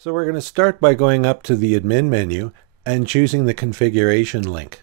So we're going to start by going up to the admin menu and choosing the configuration link.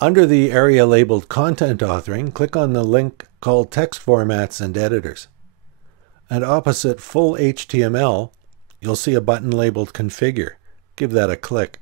Under the area labeled Content Authoring, click on the link called Text Formats and Editors. And opposite Full HTML, you'll see a button labeled Configure. Give that a click.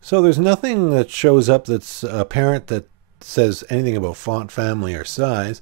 So there's nothing that shows up that's apparent that says anything about font family or size,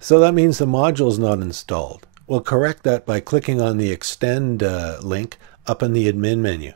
so that means the module is not installed. We'll correct that by clicking on the Extend uh, link up in the admin menu.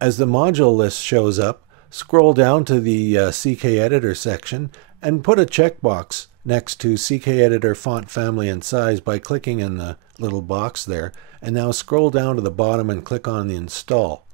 As the module list shows up, scroll down to the uh, CKEditor section and put a checkbox next to CKEditor font family and size by clicking in the little box there, and now scroll down to the bottom and click on the Install.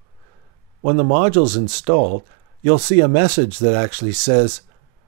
When the module is installed, you'll see a message that actually says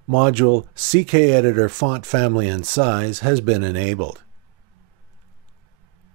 module CKEditor font family and size has been enabled.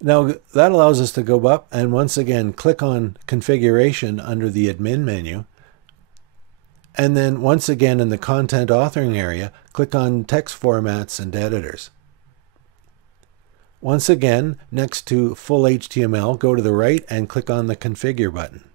Now that allows us to go up and once again click on configuration under the admin menu and then once again in the content authoring area click on text formats and editors. Once again next to full HTML go to the right and click on the configure button.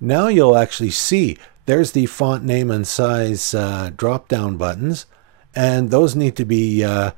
Now you'll actually see there's the font name and size uh, drop down buttons and those need to be uh,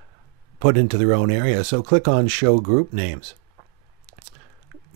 put into their own area. So click on show group names.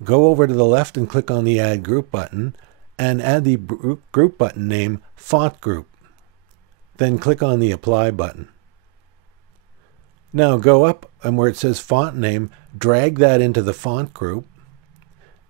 Go over to the left and click on the add group button and add the group button name font group. Then click on the apply button. Now go up and where it says font name, drag that into the font group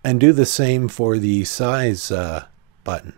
and do the same for the size uh, button.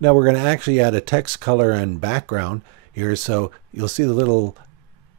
Now we're going to actually add a text color and background here. So you'll see the little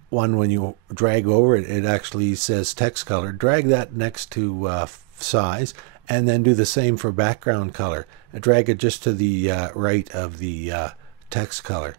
one when you drag over it, it actually says text color. Drag that next to uh, size and then do the same for background color. Drag it just to the uh, right of the uh, text color.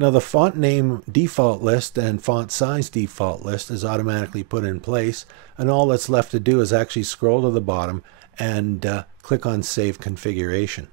Now the font name default list and font size default list is automatically put in place and all that's left to do is actually scroll to the bottom and uh, click on Save Configuration.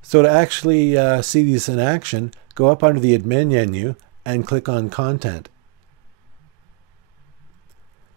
So to actually uh, see these in action, go up under the admin menu and click on Content.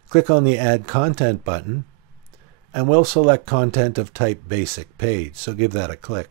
Click on the Add Content button and we'll select content of type basic page. So give that a click.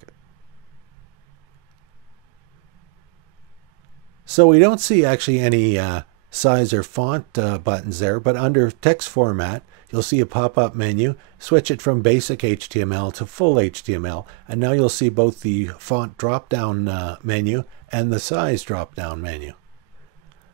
So we don't see actually any uh, size or font uh, buttons there, but under text format, you'll see a pop-up menu. Switch it from basic HTML to full HTML, and now you'll see both the font drop-down uh, menu and the size drop-down menu.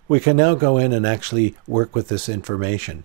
We can now go in and actually work with this information.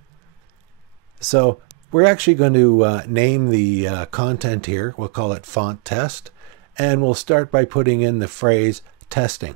So we're actually going to uh, name the uh, content here. We'll call it font test. And we'll start by putting in the phrase testing.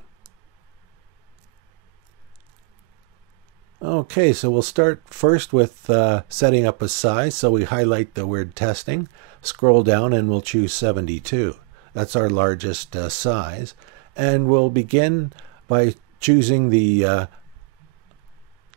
Okay, so we'll start first with uh, setting up a size. So we highlight the word testing, scroll down, and we'll choose 72. That's our largest uh, size. And we'll begin by choosing the uh,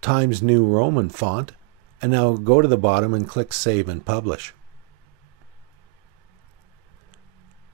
Times New Roman font and now go to the bottom and click Save and Publish.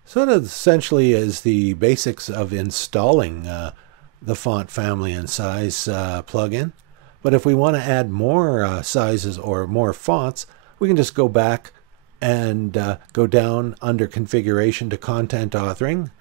So that essentially is the basics of installing uh, the font family and size uh, plugin. But if we want to add more uh, sizes or more fonts, we can just go back and uh, go down under configuration to content authoring,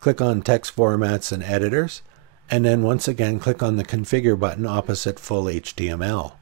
click on text formats and editors, and then once again click on the configure button opposite full HTML.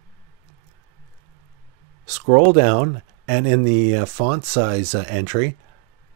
Scroll down and in the uh, font size uh, entry,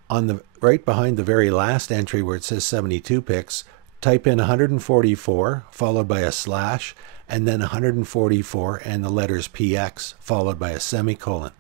on the right behind the very last entry where it says 72 pix, type in 144 followed by a slash and then 144 and the letters px followed by a semicolon.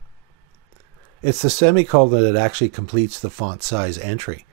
It's the semicolon that actually completes the font size entry.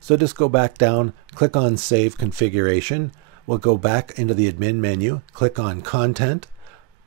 So just go back down, click on Save Configuration. We'll go back into the admin menu, click on Content,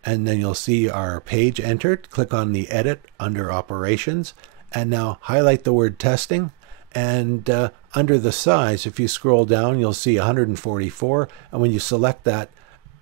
and then you'll see our page entered. Click on the edit under operations and now highlight the word testing and uh, under the size if you scroll down you'll see 144 and when you select that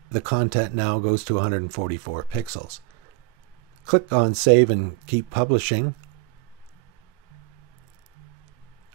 the content now goes to 144 pixels. Click on save and keep publishing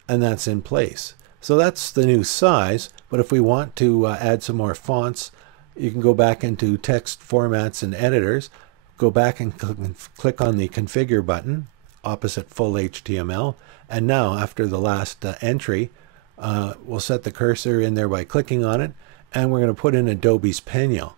and that's in place. So that's the new size, but if we want to uh, add some more fonts, you can go back into text formats and editors, go back and cl click on the configure button opposite full HTML, and now after the last uh, entry, uh, we'll set the cursor in there by clicking on it, and we're going to put in Adobe's Peignot.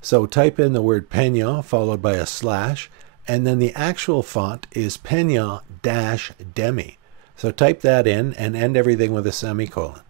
So type in the word Peignot followed by a slash, and then the actual font is Peignot-Demi. So type that in and end everything with a semicolon.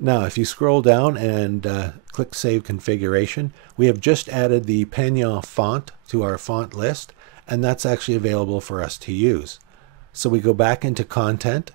Now, if you scroll down and uh, click Save Configuration, we have just added the Peignot font to our font list, and that's actually available for us to use. So we go back into Content,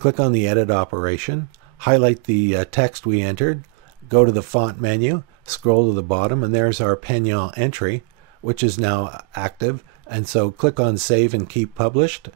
click on the Edit operation, highlight the uh, text we entered, go to the Font menu, scroll to the bottom, and there's our Peignot entry, which is now active. And so click on Save and Keep Published,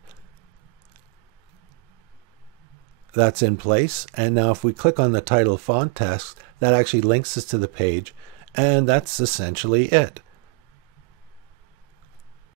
that's in place. And now if we click on the title font text, that actually links us to the page. And that's essentially it.